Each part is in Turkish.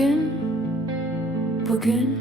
gün, bugün,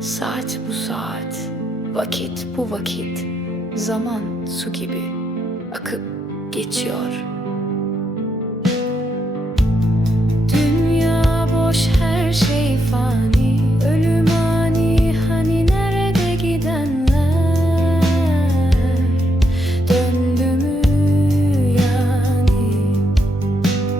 saat bu saat, vakit bu vakit, zaman su gibi akıp geçiyor.''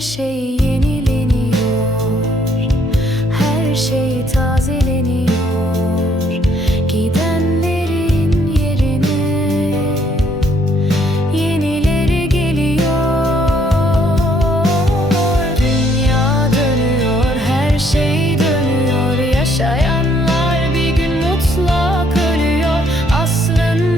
şey yenileniyor. Her şey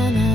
sana.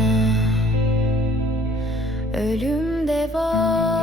Ölüm de var.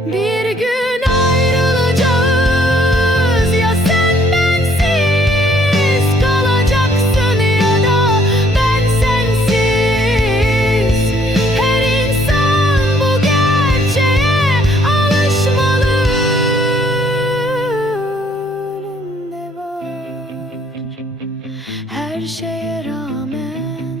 her şeye rağmen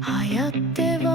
hayat devam